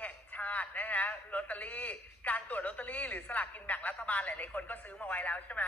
แห่งชาตินะฮะลอตเตอรี่ การตรวจลอตเตอรี่ หรือสลากกินแบ่งรัฐบาลหลาย ๆ คนก็ซื้อมาไว้แล้วใช่ไหม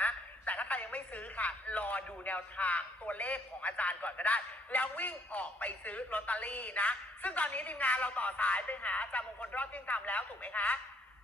แต่ถ้าใครยังไม่ซื้อค่ะ รอดูแนวทางตัวเลขของอาจารย์ก่อนก็ได้ แล้ววิ่งออกไปซื้อลอตเตอรี่นะ ซึ่งตอนนี้ทีมงานเราต่อสายไปหาอาจารย์มงคลรอดที่ยงธรรมแล้วถูกไหมคะ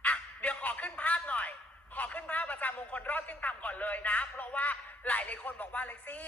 อะเดี๋ยวขอขึ้นภาพหน่อย ขอขึ้นภาพอาจารย์มงคลรอดที่ยงธรรมก่อนเลยนะ เพราะว่าหลายหลายๆคนบอกว่าเล็กซี่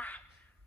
มา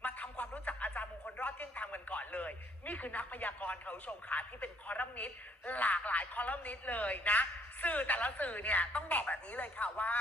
มาทำความรู้จักอาจารย์มงคลรอดเที่ยงธรรมกันก่อนเลย นี่คือนักพยากรณ์ค่ะผู้ชมค่ะที่เป็นคอลัมนิสต์หลากหลายคอลัมนิสต์เลยนะ สื่อแต่ละสื่อเนี่ยต้องบอกแบบนี้เลยค่ะว่า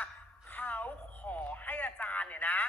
เขาขอให้อาจารย์เนี่ยนะ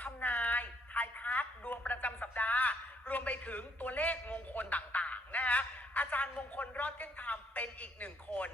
ทำนายทายทักดวงประจำสัปดาห์ รวมไปถึงตัวเลขมงคลต่างๆนะคะอาจารย์มงคลรอดเที่ยงธรรมเป็นอีกหนึ่งคน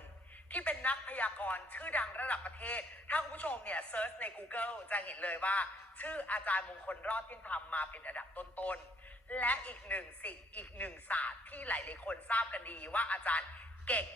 ที่เป็นนักพยากรณ์ชื่อดังระดับประเทศ ถ้าคุณผู้ชมเนี่ยเซิร์ชใน Google จะเห็นเลยว่า ชื่ออาจารย์มงคลรอดที่ยงธรรมมาเป็นอันดับต้นๆ และอีกหนึ่งสิ่งอีกหนึ่งศาสตร์ที่หลายๆคนทราบกันดีว่าอาจารย์เก่ง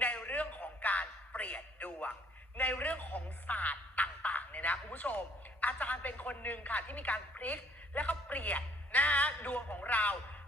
ในเรื่องของการเปลี่ยนดวง ในเรื่องของศาสตร์ต่างๆเนี่ยนะคุณผู้ชม อาจารย์เป็นคนหนึ่งค่ะที่มีการพลิกและก็เปลี่ยนนะฮะดวงของเรา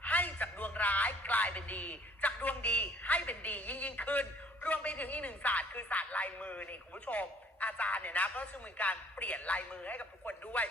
ให้จากดวงร้ายกลายเป็นดี จากดวงดีให้เป็นดียิ่งยิ่งขึ้น รวมไปถึงอีกหนึ่งศาสตร์คือศาสตร์ลายมือนี่คุณผู้ชม อาจารย์เนี่ยนะก็จะมีการเปลี่ยนลายมือให้กับทุกคนด้วย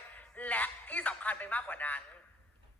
และที่สำคัญไปมากกว่านั้น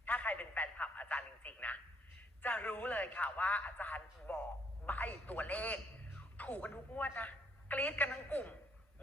ถ้าใครเป็นแฟนคลับอาจารย์จริงๆนะ จะรู้เลยค่ะว่าอาจารย์บอกใบตัวเลข ถูกกันทุกงวดนะ กรี๊ดกันทั้งกลุ่ม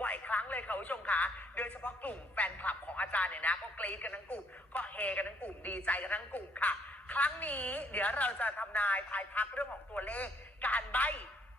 บ่อยครั้งเลยค่ะคุณผู้ชมคะโดยเฉพาะกลุ่มแฟนคลับของอาจารย์เนี่ยนะ ก็กรี๊ดกันทั้งกลุ่ม ก็เฮกันทั้งกลุ่ม ดีใจกันทั้งกลุ่มค่ะ ครั้งนี้เดี๋ยวเราจะทำนายทายทักเรื่องของตัวเลข การใบ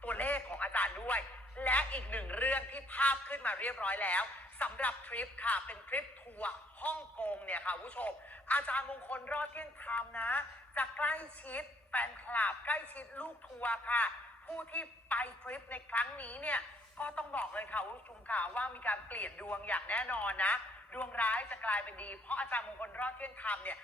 ตัวเลขของอาจารย์ด้วย และอีกหนึ่งเรื่องที่ภาพขึ้นมาเรียบร้อยแล้วสำหรับทริปค่ะ เป็นทริปทัวร์ฮ่องกงเนี่ยค่ะผู้ชม อาจารย์มงคลรอดเที่ยงธรรมนะ จะใกล้ชิดแฟนคลับ ใกล้ชิดลูกทัวร์ค่ะ ผู้ที่ไปทริปในครั้งนี้เนี่ย ก็ต้องบอกเลยค่ะผู้ชมค่ะว่ามีการเปลี่ยนดวงอย่างแน่นอนนะ ดวงร้ายจะกลายเป็นดี เพราะอาจารย์มงคลรอดเที่ยงธรรมเนี่ย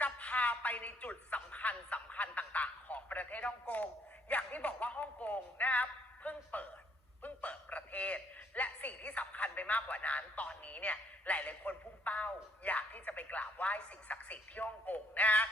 จะพาไปในจุดสำคัญสำคัญต่างๆ ของประเทศฮ่องกงอย่างที่บอกว่าฮ่องกงนะครับเพิ่งเปิด พิ่งเปิดประเทศ และสิ่งที่สำคัญไปมากกว่านั้น ตอนนี้เนี่ยหลาย ๆ คนพุ่งเป้า อยากที่จะไปกราบไหว้สิ่งศักดิ์สิทธิ์ที่ฮ่องกงนะฮะ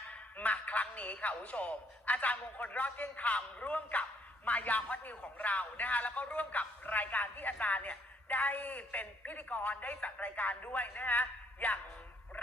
มาครั้งนี้ค่ะคุณผู้ชม อาจารย์มงคลรอดเที่ยงธรรมร่วมกับมายาฮอตนิวของเรานะคะแล้วก็ร่วมกับรายการที่อาจารย์เนี่ยได้เป็นพิธีกรได้จัดรายการด้วยนะฮะอย่าง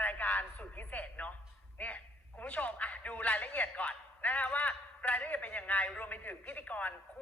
รายการสุดพิเศษเนาะเนี่ยคุณผู้ชมอะดูรายละเอียดก่อนนะฮะว่ารายละเอียดเป็นยังไงรวมไปถึงพิธีกรค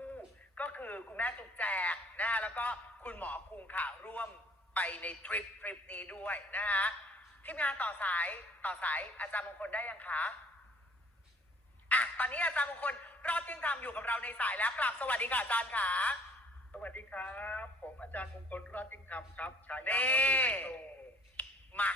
ก็คือคุณแม่จุ๊บแจกนะฮะแล้วก็คุณหมอคุงค่ะร่วมไปในทริปทริปนี้ด้วยนะฮะทีมงานต่อสายต่อสายอาจารย์มงคลได้ยังคะอะตอนนี้อาจารย์มงคลรอดเที่ยงธรรมอยู่กับเราในสายแล้วกลับสวัสดีค่ะอาจารย์ค่ะ สวัสดีครับ ผมอาจารย์มงคลรอดจิงคำครับฉายานี่หมอดูไฮโซมา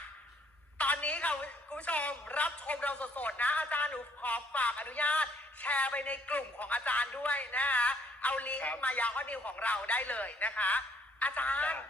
ตอนนี้ค่ะคุณผู้ชมรับชมเราสดๆนะ อาจารย์หนูขอฝากอนุญาต แชร์ไปในกลุ่มของอาจารย์ด้วยนะคะ เอาลิงก์มายาข้อนิวของเราได้เลยนะคะ อาจารย์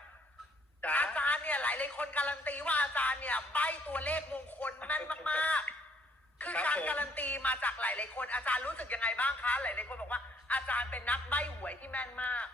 จ้าอาจารย์เนี่ยหลายหลายๆคนการันตีว่าอาจารย์เนี่ยใบตัวเลขมงคลแม่นมากๆ คือการการันตีมาจากหลายหลายๆคนอาจารย์รู้สึกยังไงบ้างคะหลายหลายๆคนบอกว่าอาจารย์เป็นนักใบหวยที่แม่นมาก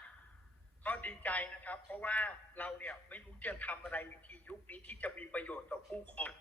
ก็ดีใจนะครับ เพราะว่าเราเนี่ยไม่รู้จะทำอะไรในทียุคนี้ที่จะมีประโยชน์ต่อผู้คน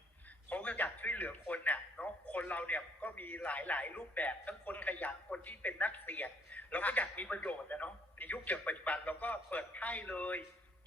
เขาก็อยากช่วยเหลือคนน่ะเนาะคนเราเนี่ยก็มีหลายหลายๆรูปแบบทั้งคนขยันคนที่เป็นนักเสี่ยงเราก็อยากมีประโยชน์นะเนาะในยุคอย่างปัจจุบันเราก็เปิดไพ่เลย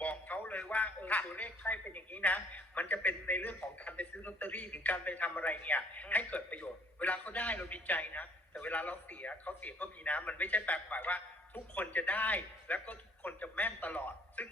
บอกเขาเลยว่าเออค่ะตัวเลขไพ่เป็นอย่างนี้นะ มันจะเป็นในเรื่องของการไปซื้อลอตเตอรี่หรือการไปทำอะไรเนี่ย ให้เกิดประโยชน์ เวลาเขาได้เราดีใจนะ แต่เวลาเราเสียเขาเสียก็มีนะ มันไม่ใช่แปลหมายว่าทุกคนจะได้แล้วก็ทุกคนจะแม่นตลอด ซึ่ง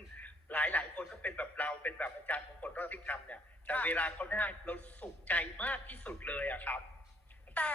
หลายหลายๆคนก็เป็นแบบเราเป็นแบบอาจารย์มงคลรอดที่ทำเนี่ย แต่ค่ะเวลาเขาได้เราสุขใจมากที่สุดเลยอะครับ แต่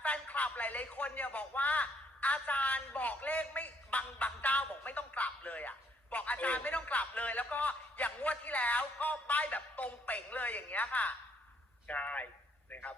แฟนคลับหลายๆคนเนี่ยบอกว่า อาจารย์บอกเลขไม่บางบางเจ้าบอกไม่ต้องกลับเลยอะบอกอาจารย์เออไม่ต้องกลับเลย แล้วก็อย่างงวดที่แล้วก็ใบ้แบบตรงเป่งเลยอย่างเงี้ยค่ะใช่นะครับ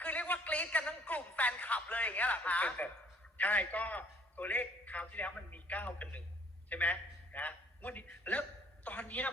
คือเรียกว่ากรี๊ดกันทั้งกลุ่มแฟนคลับเลยอย่างเงี้ยเหรอคะใช่ก็ตัวเลขคราวที่แล้วมันมีเก้ากับหนึ่งใช่ไหมนะงวดนี้แล้วตอนเนี้ย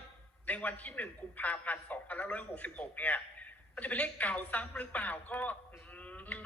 ในวันที่หนึ่งกุมภาพันธ์สองพันห้าร้อยหกสิบหกเนี่ย มันจะเป็นเลขเก่าซ้ำหรือเปล่าก็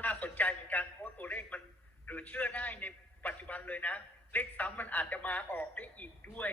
น่าสนใจเหมือนกันเพราะตัวเลขมันหรือเชื่อได้ในปัจจุบันเลยนะ เลขซ้ำมันอาจจะมาออกได้อีกด้วย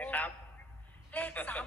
นะครับ เลขซ้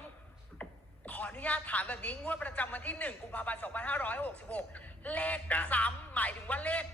ำขออนุญาตถามแบบนี้งวดประจำวันที่หนึ่งกุมภาพันธ์สองพันห้าร้อยหกสิบหกเลขซ้ำหมายถึงว่าเลข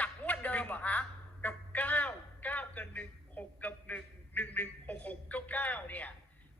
จากงวดเดิมเหรอฮะกับเก้าเก้ากับหนึ่งหกกับหนึ่งหนึ่งหนึ่งหกหกเก้าเก้าเนี่ย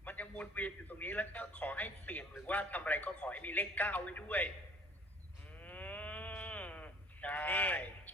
มันยังวนเวียนอยู่ตรงนี้แล้วก็ขอให้เสี่ยงหรือว่าทำอะไรก็ขอให้มีเลขเก้าไว้ด้วยใช่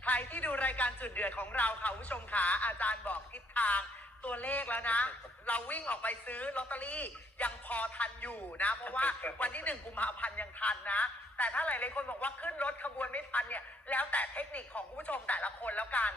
ใครที่ดูรายการจุดเดือดของเราค่ะผู้ชมขาอาจารย์บอกทิศทางตัวเลขแล้วนะ เราวิ่งออกไปซื้อลอตเตอรี่ยังพอทันอยู่นะ เพราะว่าวันที่หนึ่งกุมภาพันธ์ยังทันนะ แต่ถ้าหลายๆคนบอกว่าขึ้นรถขบวนไม่ทันเนี่ย แล้วแต่เทคนิคของผู้ชมแต่ละคนแล้วกัน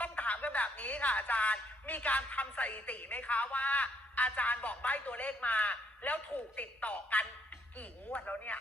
ต้องถามกันแบบนี้ค่ะอาจารย์ มีการทำสถิติไหมคะว่า อาจารย์บอกใบ้ตัวเลขมา แล้วถูกติดต่อกันกี่งวดแล้วเนี่ย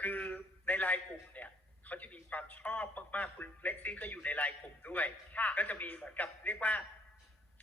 คือในไลน์กลุ่มเนี่ยเขาจะมีความชอบมากๆคุณเล็กซี่ก็อยู่ในไลน์กลุ่มด้วย ค่ะ ก็จะมีเหมือนกับเรียกว่า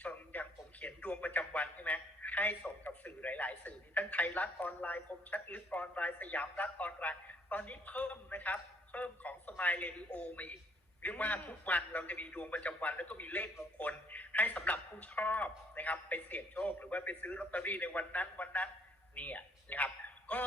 ส่งอย่างผมเขียนดวงประจำวันใช่ไหมให้ส่งกับสื่อหลาย ๆ สื่อมีทั้งไทยรัฐออนไลน์คมชัดลึกออนไลน์สยามรัฐออนไลน์ ตอนนี้เพิ่มนะครับ เพิ่มของสมายเรดิโอมาอีก เรียกว่าอืมทุกวันเราจะมีดวงประจำวัน แล้วก็มีเลขมงคล ให้สำหรับผู้ชอบนะครับ ไปเสี่ยงโชคหรือว่าไปซื้อลอตเตอรี่ในวันนั้นวันนั้นเนี่ยนะครับ ก็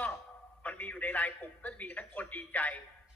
มันมีอยู่ในไลน์กลุ่มก็จะมีทั้งคนดีใจ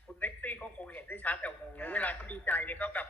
คุณเล็กซี่ก็คงเห็นได้ชัดแต่โอ้โหค่ะเวลาเขาดีใจเนี่ยก็แบบ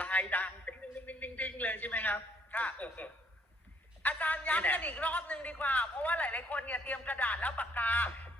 ลายดังดิ้งดิ้งดิ้งดิ้งดิ้งเลยใช่ไหมครับค่ะเออเอออาจารย์นี่แหย้ำละกันอีกรอบนึงดีกว่า เพราะว่าหลาย ๆ คนเนี่ยเตรียมกระดาษแล้วปากกา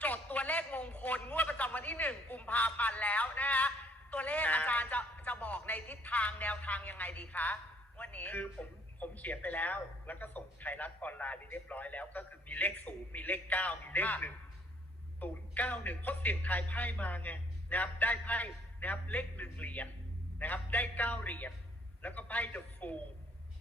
จดตัวเลขมงคลงวดประจำวันที่หนึ่งกุมภาพันธ์แล้วนะคะ ตัวเลขอาจารย์จะจะบอกในทิศทางแนวทางยังไงดีคะงวันนี้ คือผมผมเขียนไปแล้ว แล้วก็ส่งไทยรัฐออนไลน์ไปเรียบร้อยแล้วก็คือมีเลขศูนย์มีเลขเก้ามีเลขค่ะหนึ่งศูนย์เก้าหนึ่งเพราะเสียงทายไพ่มาไงนะครับ ได้ไพ่นะครับเลขหนึ่งเหรียญนะครับ ได้เก้าเหรียญแล้วก็ไพ่เดอะฟูล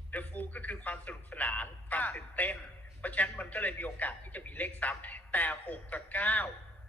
เดอะฟูลก็คือความสนุกสนานความตื่นเต้น เพราะฉะนั้นมันก็เลยมีโอกาสที่จะมีเลขซ้ำแต่หกกับเก้า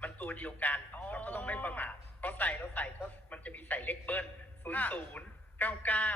มันตัวเดียวกันอ๋อเราก็ต้องไม่ประมาทเพราะใส่เราใส่ก็มันจะมีใส่เลขเบิ้ลศูนย์ศูนย์เก้าเก้า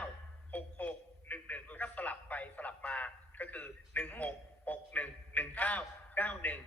หกหกหนึ่งหนึ่งแล้วก็สลับไปสลับมาก็คือหนึ่งหกหกหนึ่งหนึ่งเก้าเก้าหนึ่ง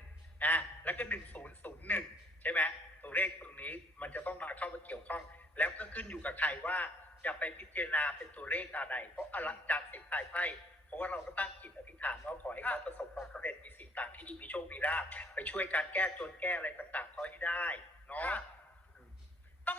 อะแล้วก็หนึ่งศูนย์ศูนย์หนึ่งใช่ไหมตัวเลขตรงนี้มันจะต้องมาเข้ามาเกี่ยวข้อง แล้วก็ขึ้นอยู่กับใครว่าจะไปพิจารณาเป็นตัวเลขอะไร เพราะอลังการสิบทายไพ่เพราะว่าเราก็ตั้งจิตอธิษฐานว่าขอให้เขาประสบความสำเร็จมีสิ่งต่างที่ดีมีโชค มีลาภไปช่วยการแก้จนแก้อะไรต่างๆเขาให้ได้เนาะ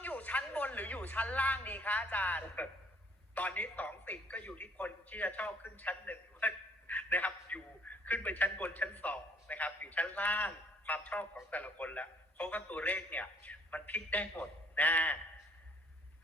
องอยู่ชั้นบนหรืออยู่ชั้นล่างดีคะอาจารย์ ตอนนี้สองสิ่งก็อยู่ที่คนที่จะชอบขึ้นชั้นหนึ่งด้วยนะครับ อยู่ขึ้นไปชั้นบนชั้นสองนะครับ อยู่ชั้นล่างความชอบของแต่ละคนแล้วเพราะว่าตัวเลขเนี่ย มันพลิกได้หมดนะ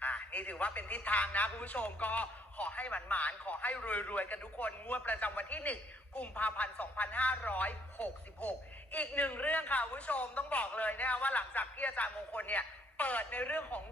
อะนี่ถือว่าเป็นทิศทางนะคุณผู้ชมก็ขอให้หมานๆขอให้รวยๆ กันทุกคนงวดประจำวันที่ 1 กุมภาพันธ์ 2566 อีกหนึ่งเรื่องค่ะคุณผู้ชมต้องบอกเลยนะคะว่าหลังจากที่อาจารย์มงคลเนี่ย เปิดในเรื่องของ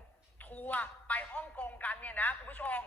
ทัวร์ไปฮ่องกงกันเนี่ยนะคุณผู้ชม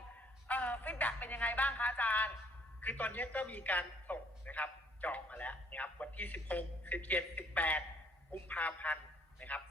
เอ่อฟีดแบ็กเป็นยังไงบ้างคะอาจารย์ คือตอนนี้ก็มีการส่งนะครับจองมาแล้วนะครับวันที่ 16 17 18กุมภาพันธ์นะครับ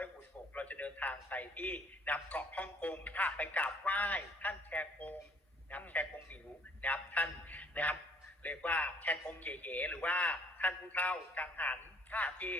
2566 เราจะเดินทางไปที่นะครับเกาะฮ่องกงค่ะไปกราบไหว้ท่านแชร์กงนะครับอืมแชร์กงหมิวนะครับท่านนะครับเรียกว่าแชร์กงเย่ๆหรือว่าท่านผู้เฒ่ากังหันนะครับที่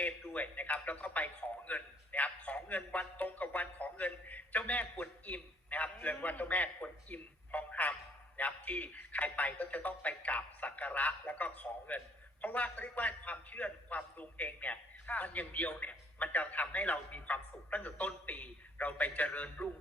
นานาประเทศด้วยนะครับแล้วก็ไปขอเงินนะครับขอเงินวันตรงกับวันขอเงิน เจ้าแม่กวนอิมนะครับอืมเรียกว่าเจ้าแม่กวนอิมทองคำนะครับที่ใครไปก็จะต้องไปกราบสักการะแล้วก็ขอเงิน เพราะว่าเขาเรียกว่าความเชื่อความดวงเองเนี่ยค่ะมันอย่างเดียวเนี่ยมันจะทำให้เรามีความสุขตั้งแต่ต้นปี เราไปเจริญรุ่ง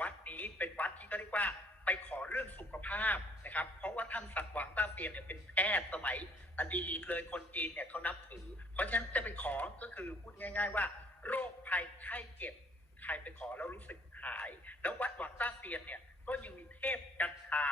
วัดนี้เป็นวัดที่ก็เรียกว่าไปขอเรื่องสุขภาพนะครับ เพราะว่าท่านสักหวังต้าเซียนเนี่ยเป็นแพทย์สมัยอดีตเลยคนจีนเนี่ยเขานับถือ เพราะฉะนั้นจะไปขอก็คือพูดง่าย ๆ ว่า โรคภัยไข้เจ็บใครไปขอแล้วรู้สึกหาย แล้ววัดหวังต้าเซียนเนี่ยก็ยังมีเทพจันทา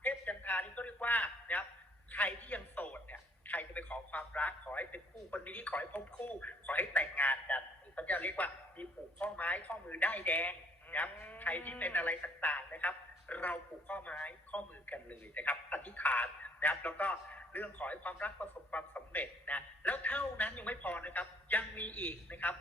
เทพจันทานี่ก็เรียกว่านะครับใครที่ยังโสดเนี่ยใครจะไปขอความรักขอให้เป็นคู่คนนี้ขอให้พบคู่ ขอให้แต่งงานกันเขาจะเรียกว่ามีผูกข้อไม้ข้อมือได้แดง นะครับใครที่เป็นอะไรต่างๆนะครับ เราผูกข้อไม้ข้อมือกันเลยนะครับอธิษฐานนะครับแล้วก็เรื่องขอให้ความรักประสบความสำเร็จนะแล้วเท่านั้นยังไม่พอนะครับ ยังมีอีกนะครับ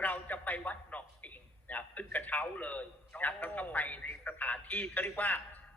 เราจะไปวัดหนองปิงนะครับขึ้นกระเช้าเลยนะครับโอ้แล้วก็ไปในสถานที่เขาเรียกว่า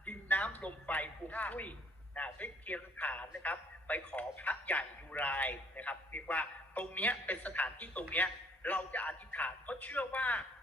ดินน้ำลมไฟภูมิค่ะคุยนะได้เทียนสถานนะครับ ไปขอพระใหญ่ยูไรายนะครับเรียกว่าตรงเนี้ยเป็นสถานที่ตรงเนี้ยเราจะอธิษฐานเพราะเชื่อว่าน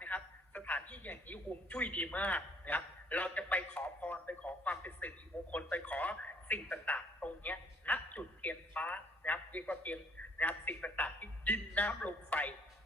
ะครับ สถานที่อย่างนี้ฮวงจุ้ยดีมากนะครับเราจะไปขอพรไปขอความเป็นสิริมงคลไปขอสิ่งต่างๆ ตรงเนี้ยณจุดเทียนฟ้านะครับเรียกว่าเทียนนะครับสิ่งต่างๆที่ดินน้ำลมไฟ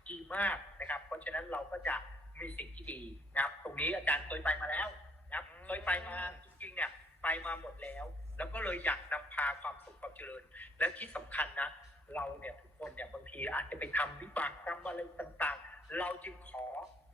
ดีมากนะครับ เพราะฉะนั้นเราก็จะมีสิ่งที่ดีนะครับ ตรงนี้อาจารย์เคยไปมาแล้วนะครับเคยไปมาจริงๆเนี่ยไปมาหมดแล้ว แล้วก็เลยอยากนำพาความสุขความเจริญ และที่สำคัญนะเราเนี่ยทุกคนเนี่ยบางทีอาจจะไปทำวิบากกรรมอะไรต่างๆ เราจึงขอ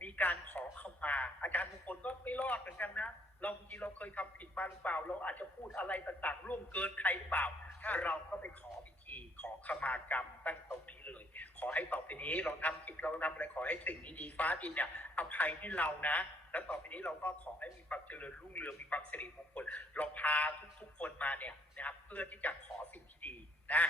มีการขอเข้ามา อาจารย์บางคนก็ไม่รอดเหมือนกันนะ เราบางทีเราเคยทำผิดมาหรือเปล่า เราอาจจะพูดอะไรต่างๆร่วมเกินใครหรือเปล่าค่ะเราก็ไปขอพิธีขอขมากรรมตั้งตรงนี้เลย ขอให้ต่อไปนี้เราทำผิดเราทำอะไรขอให้สิ่งดีๆฟ้าดินเนี่ยอภัยให้เรานะ แล้วต่อไปนี้เราก็ขอให้มีความเจริญรุ่งเรืองมีความสิริมงคลเราพาทุกๆคนมาเนี่ยนะครับ เพื่อที่จะขอสิ่งที่ดีนะ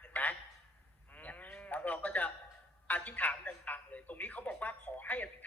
เห็นไหมอืมแล้วเราก็จะอธิษฐานต่างๆเลย ตรงนี้เขาบอกว่าขอให้อธิ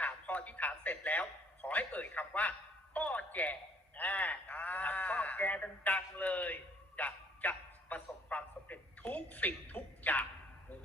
เสร็จแล้ว ขอให้เอ่ยคำว่าพ่อแจอ่าอ่านะครับพ่อแจดังๆเลย จะจะประสบความสำเร็จทุกสิ่งทุกอย่าง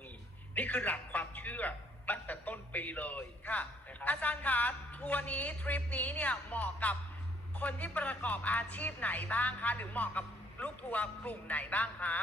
นี่นี่คือหลักความเชื่อตั้งแต่ต้นปีเลยค่ะ นะครับ อาจารย์คะทัวร์นี้ทริปนี้เนี่ยเหมาะกับคนที่ประกอบอาชีพไหนบ้างคะหรือเหมาะกับลูกทัวร์กลุ่มไหนบ้างคะ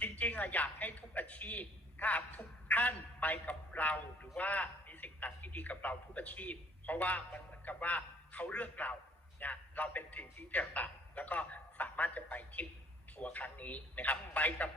จริงๆอะอยากให้ทุกอาชีพค่ะทุกท่านไปกับเราหรือว่ามีสิ่งต่างที่ ดีกับเราทุกอาชีพ เพราะว่ามันเหมือนกับว่าเขาเลือกเราเนี่ยเราเป็นสิ่งที่ต่างๆแล้วก็สามารถจะไปทริปทัวร์ครั้งนี้นะครับอืมไปกับ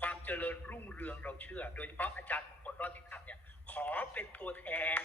ความเจริญรุ่งเรืองเราเชื่อ โดยเฉพาะอาจารย์มงคลรอดที่ทำเนี่ยขอเป็นตัวแทน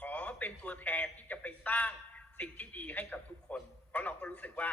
ขอเป็นตัวแทนที่จะไปสร้างสิ่งที่ดีให้กับทุกคน เพราะเราก็รู้สึกว่า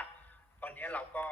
ตอนนี้เราก็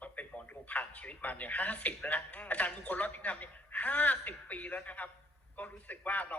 มาเป็นหมอดูผ่านชีวิตมาเนี่ยห้าสิบแล้วนะอืมอาจารย์มงคลรอดที่ทำเนี่ยห้าสิบปีแล้วนะครับ ก็รู้สึกว่าเรา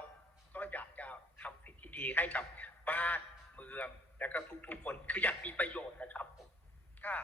ก็อยากจะทำสิ่งที่ดีให้กับบ้านเมืองแล้วก็ทุกๆคนคืออยากมีประโยชน์นะครับผมค่ะ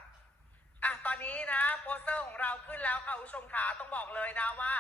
อะตอนนี้นะโปสเตอร์ของเราขึ้นแล้วค่ะคุณผู้ชมขาต้องบอกเลยนะว่า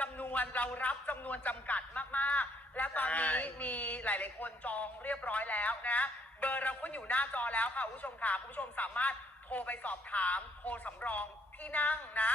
จำนวนเรารับจำนวนจำกัดมากๆ และตอนนี้ใช่มีหลาย ๆ คนจองเรียบร้อยแล้วนะ เบอร์เราขึ้นอยู่หน้าจอแล้วค่ะคุณผู้ชมขาคุณผู้ชมสามารถโทรไปสอบถามโทรสำรองที่นั่งนะ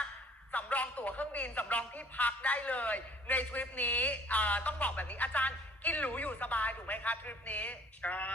สำรองตั๋วเครื่องบินสำรองที่พักได้เลย ในทริปนี้เอ่อต้องบอกแบบนี้อาจารย์ กินหรูอยู่สบายถูกไหมคะทริปนี้ ใช่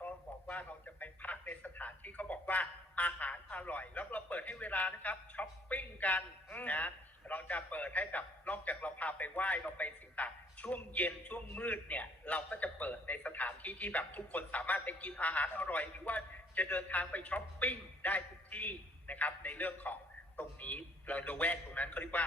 ต้องบอกว่าเราจะไปพักในสถานที่เขาบอกว่าอาหารอร่อย แล้วเราเปิดให้เวลานะครับช้อปปิ้งกันอืม นะ เราจะเปิดให้กับนอกจากเราพาไปไหว้เราไปสิ่งต่างช่วงเย็นช่วงมืดเนี่ย เราก็จะเปิดในสถานที่ที่แบบทุกคนสามารถไปกินอาหารอร่อย หรือว่าจะเดินทางไปช้อปปิ้งได้ทุกที่นะครับ ในเรื่องของตรงนี้เราระแวกตรงนั้นเขาเรียกว่า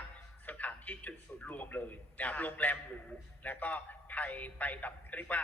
สถานที่จุดศูนย์รวมเลยนะครับค่ะโรงแรมหรูแล้วก็ ไปไปแบบเขาเรียกว่า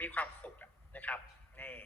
มีความสุขอะนะครับนี่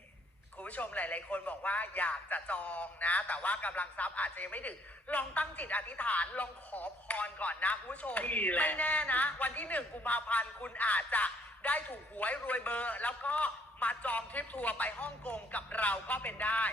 คุณผู้ชมหลาย ๆ คนบอกว่าอยากจะจองนะ แต่ว่ากำลังทรัพย์อาจจะยังไม่ถึงลองตั้งจิตอธิษฐานลองขอพรก่อนนะคุณผู้ชมนี่แหละไม่แน่นะ วันที่หนึ่งกุมภาพันธ์คุณอาจจะได้ถูกหวยรวยเบอร์ แล้วก็มาจองทริปทัวร์ไปฮ่องกงกับเราก็เป็นได้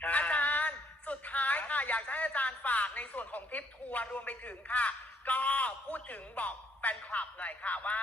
ใช่อาจารย์สุดท้ายค่ะ อยากจะให้อาจารย์ฝากในส่วนของทริปทัวร์รวมไปถึงค่ะ ก็พูดถึงบอกแฟนคลับหน่อยค่ะว่า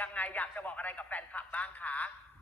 ยังไงอยากจะบอกอะไรกับแฟนคลับบ้างคะ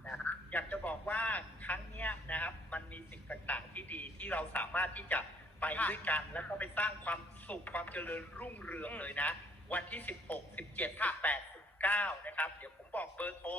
นะฮะอยากจะบอกว่าครั้งเนี้ยนะครับ มันมีสิ่งต่างๆที่ดีที่เราสามารถที่จะไปค่ะด้วยกัน แล้วก็ไปสร้างความสุขความเจริญรุ่งเรืองอืมเลยนะ วันที่ 16 17ค่ะ18 19 นะครับ เดี๋ยวผมบอกเบอร์โทร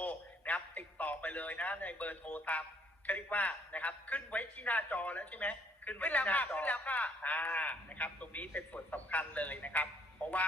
นะครับ ติดต่อไปเลยนะ ในเบอร์โทรตามเขาเรียกว่านะครับ ขึ้นไว้ที่หน้าจอแล้วใช่ไหมขึ้นไว้ขึ้นแล้วที่หน้าค่ะจอขึ้นแล้วค่ะอ่านะครับ ตรงนี้เป็นส่วนสำคัญเลยนะครับ เพราะว่า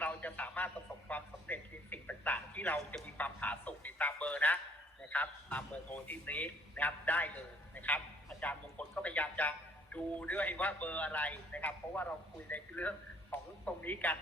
เราจะสามารถประสบความสำเร็จในสิ่งต่างๆ ที่เราจะมีความผาสุกในตามเบอร์นะนะครับตามเบอร์โทรที่นี้นะครับได้เลยนะครับ อาจารย์มงคลก็พยายามจะดูด้วยว่าเบอร์อะไรนะครับ เพราะว่าเราคุยในเรื่องของตรงนี้กัน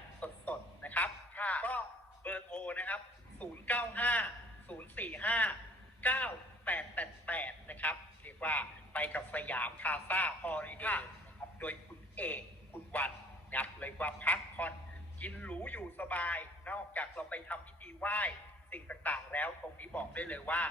สดๆนะครับค่ะก็เบอร์โทรนะครับ 095 045 9888 นะครับเรียกว่าไปกับสยามพาซ่าฮอลิเดค่ะย์นะครับโดยคุณเอกคุณวันนะครับเลยว่าพักผ่อน กินหรูอยู่สบาย นอกจากเราไปทำพิธีไหว้สิ่งต่างๆ แล้วตรงนี้บอกได้เลยว่า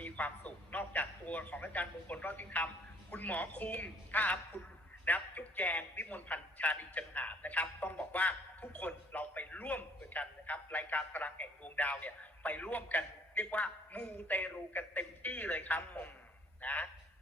มีความสุขนอกจากตัวของอาจารย์มงคลรอดทิ้งธรรมคุณหมอคุมนะครับคุณนะครับจุ๊บแจงวิมลพันธ์ชาลีจันหาดนะครับ ต้องบอกว่าทุกคนเราไปร่วมด้วยกันนะครับ รายการพลังแห่งดวงดาวเนี่ยไปร่วมกัน เรียกว่ามูเตรูกันเต็มที่เลยครับผมนะ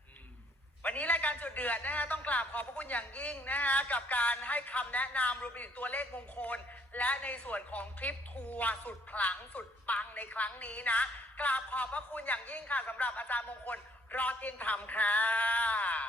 อืม วันนี้รายการจุด เดือดนะฮะต้องกราบขอบพระคุณอย่างยิ่งนะฮะกับการให้คำแนะนำรวมไปถึงตัวเลขมงคล และในส่วนของทริปทัวร์สุดขลังสุดปังในครั้งนี้นะ กราบขอบพระคุณอย่างยิ่งค่ะสำหรับอาจารย์ารย์มงคลรอเตียงธรรมค่ะ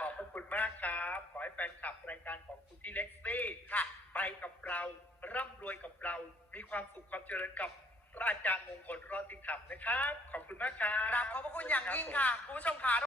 ขอบพระคุณมากครับ ขอให้แฟนคลับรายการของคุณที่เล็กซี่ ค่ะ ไปกับเราร่ำรวยกับเรา มีความสุขความเจริญกับพระอาจารย์มงคลรอดติธรรมนะครับ ขอบคุณมากครับ กราบขอบพระคุณอย่างยิ่งค่ะคุณผู้ชมค่ะ